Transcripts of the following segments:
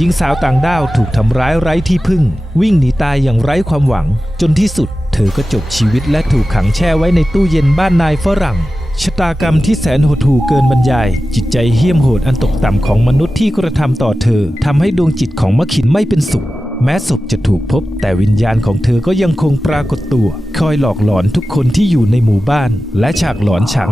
หญิงสาวต่างด้าวถูกทำร้ายไร้ที่พึ่ง วิ่งหนีตายอย่างไร้ความหวัง จนที่สุด เธอก็จบชีวิตและถูกขังแช่ไว้ในตู้เย็นบ้านนายฝรั่งชะตากรรมที่แสนโหดหู่เกินบรรยาย จิตใจเหี้ยมโหดอันตกต่ำของมนุษย์ที่กระทำต่อเธอทำให้ดวงจิตของมะขินไม่เป็นสุข แม้ศพจะถูกพบ แต่วิญญาณของเธอก็ยังคงปรากฏตัว คอยหลอกหลอนทุกคนที่อยู่ในหมู่บ้าน และฉากหลอนฉาก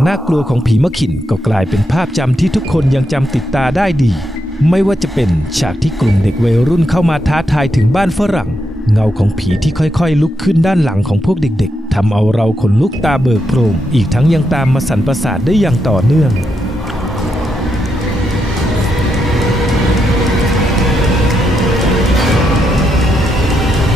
น่ากลัวของผีมะขินก็กลายเป็นภาพจำที่ทุกคนยังจำติดตาได้ดี ไม่ว่าจะเป็นฉากที่กลุ่มเด็กวัยรุ่นเข้ามาท้าทายถึงบ้านฝรั่ง เงาของผีที่ค่อยๆ ลุกขึ้นด้านหลังของพวกเด็กๆทำเอาเราขนลุกตาเบิกโพรงอีกทั้งยังตามมาสั่นประสาทได้อย่างต่อเนื่อง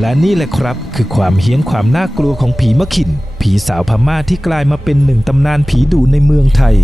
และนี่แหละครับ คือความเฮี้ยนความน่ากลัวของผีมะขิน ผีสาวพม่าที่กลายมาเป็นหนึ่งตำนานผีดุในเมืองไทย